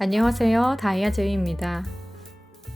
안녕하세요. 다이아 제이입니다.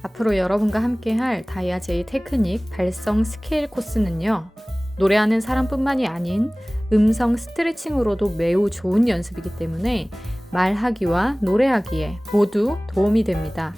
앞으로 여러분과 함께 할 다이아 제이 테크닉 발성 스케일 코스는요. 노래하는 사람뿐만이 아닌 음성 스트레칭으로도 매우 좋은 연습이기 때문에 말하기와 노래하기에 모두 도움이 됩니다.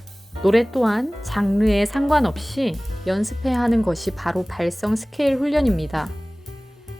노래 또한 장르에 상관없이 연습해야 하는 것이 바로 발성 스케일 훈련입니다.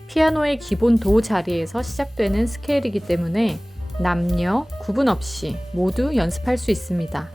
피아노의 기본 도 자리에서 시작되는 스케일이기 때문에 남녀 구분 없이 모두 연습할 수 있습니다.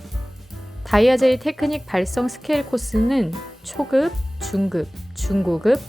다이아제이 테크닉 발성 스케일 코스는 초급, 중급, 중고급,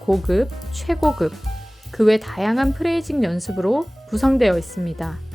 고급, 최고급, 그 외 다양한 프레이징 연습으로 구성되어 있습니다.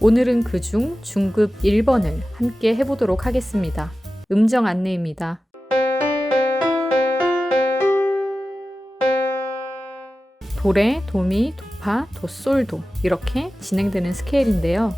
오늘은 그 중 중급 1번을 함께 해보도록 하겠습니다. 음정 안내입니다. 도레, 도미, 도파, 도솔도 이렇게 진행되는 스케일인데요.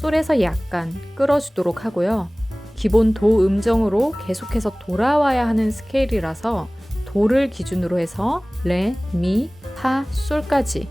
솔에서 약간 끌어주도록 하고요. 기본 도 음정으로 계속해서 돌아와야 하는 스케일이라서 도를 기준으로 해서 레, 미, 파, 솔까지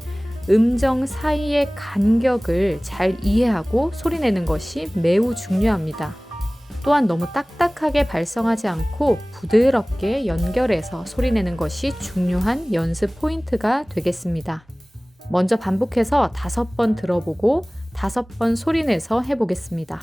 음정 사이의 간격을 잘 이해하고 소리내는 것이 매우 중요합니다. 또한 너무 딱딱하게 발성하지 않고 부드럽게 연결해서 소리내는 것이 중요한 연습 포인트가 되겠습니다. 먼저 반복해서 다섯 번 들어보고 다섯 번 소리내서 해보겠습니다.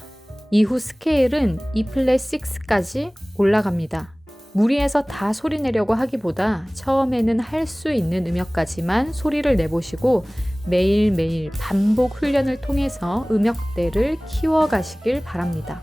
이후 스케일은 E 플랫 6까지 올라갑니다. 무리해서 다 소리 내려고 하기보다 처음에는 할 수 있는 음역까지만 소리를 내보시고 매일매일 반복 훈련을 통해서 음역대를 키워가시길 바랍니다.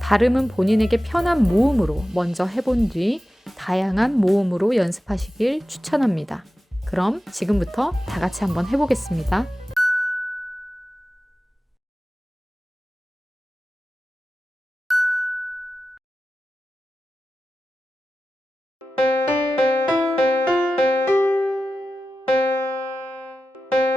발음은 본인에게 편한 모음으로 먼저 해본 뒤 다양한 모음으로 연습하시길 추천합니다. 그럼 지금부터 다 같이 한번 해보겠습니다.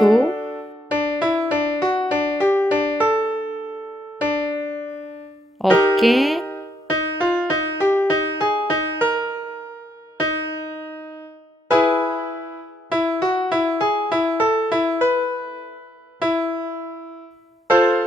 미소 어깨.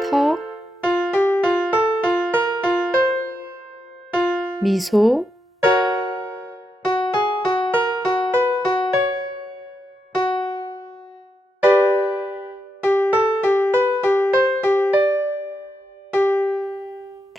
턱. 미소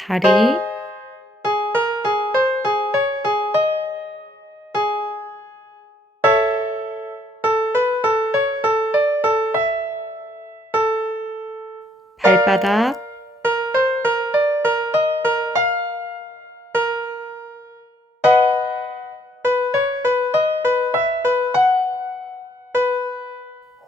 다리. 발바닥.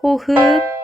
호흡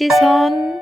시선.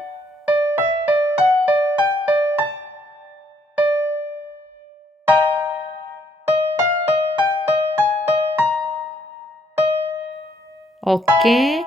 어깨.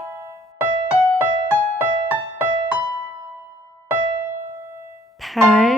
팔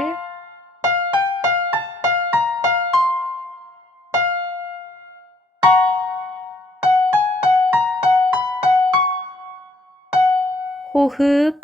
호흡,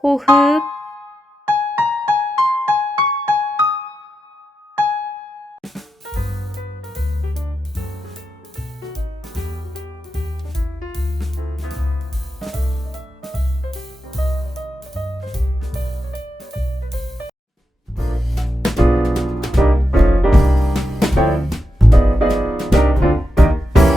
호흡,